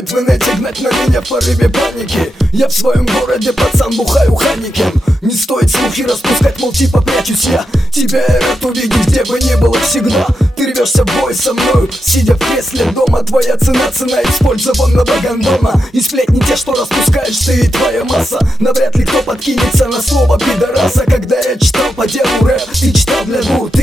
интернете гнать на меня в порыве паники. Я в своем городе пацан бухаю ханикен Не стоит слухи распускать, мол типа прячусь я. Тебя я рад увидеть, где бы ни было всегда. Ты рвешься в бой со мною, сидя в кресле дома. Твоя цена, цена использованного гондона И сплетни те, что распускаешь ты и твоя масса. Навряд ли кто подкинется на слово пидораса. Когда я читал по делу рэп, ты читал для Ты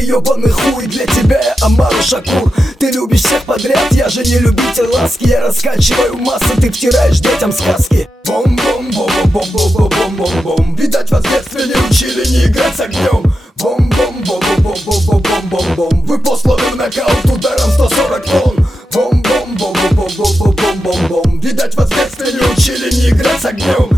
ебаный хуй, для тебя я Амару Шакур. Ты любишь всех подряд, я же не любитель ласки. Я раскачиваю массы, ты втираешь детям сказки. Бом-бом-бом-бом-бом-бом-бом-бом Видать вас в детстве не учили не играть с огнем. Бом-бом-бом-бом-бом-бом-бом-бом Вы посланы в нокаут ударом 140 тонн. Бом-бом-бом-бом-бом-бом-бом Видать вас в детстве не учили не играть с огнем.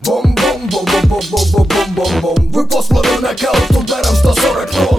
Бом-бом-бом-бом-бом-бом-бом Вы посланы в нокаут ударом 140 тонн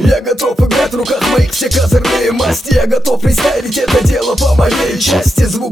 Я готов играть в руках моих все козырные масти Я готов фристайлить это дело по моей части. Звуками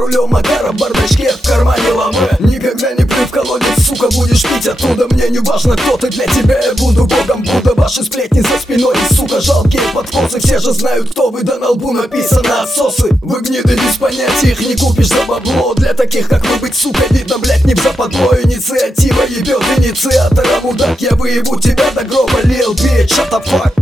рулем Макара бардачке в кармане ламе Никогда не плю в колодец, сука, будешь пить оттуда. Мне не важно, кто ты, для тебя я буду богом. Будда ваши сплетни за спиной. Сука, жалкие подфосы Все же знают, кто вы, да на лбу написано отсосы Вы гниды без понятия, их не купишь за бабло. Для таких, как вы, быть, сука, видно, блять, не в западло Инициатива ебет инициатора, мудак Я выебу тебя до гроба, лил, bitch, shut the fuck.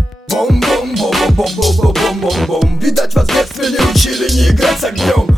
Бом бом бом бом бом бом бом бом бом Видать вас в детстве не учили не играть с огнем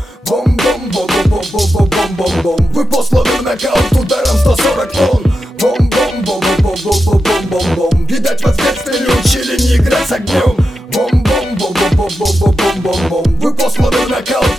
босс, ловлю нокаут ударом 140 тонн. Бом бом бом бом бом бом бом бом бом Видать, вас в детстве не учили не играть с огнем. Бом бом бом бом бом бом бом бом бом Вы босс, ловлю нокаут